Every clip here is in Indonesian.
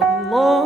Allah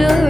do.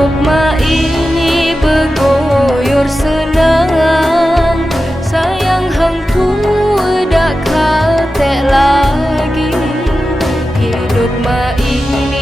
可以。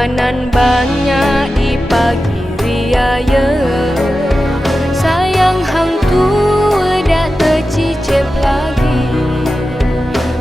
Makanan banyak di pagi riaya Sayang hang tua dah tercicip lagi.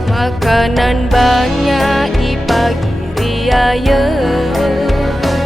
Makanan banyak di pagi riaya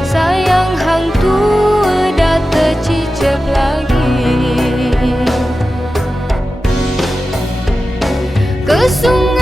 Sayang hang tua dah tercicip lagi. Kesungguh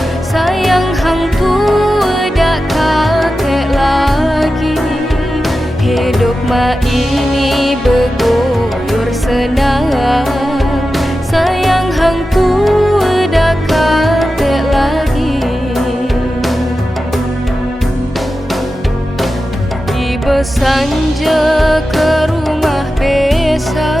Bersanja ke rumah pesa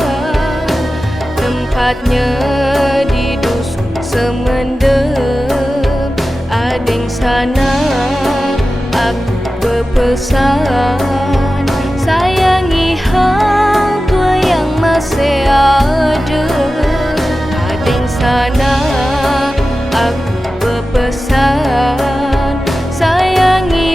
Tempatnya di dusun semendem. Adeng sana aku berpesan. Sayangi harta yang masih ada. Adeng sana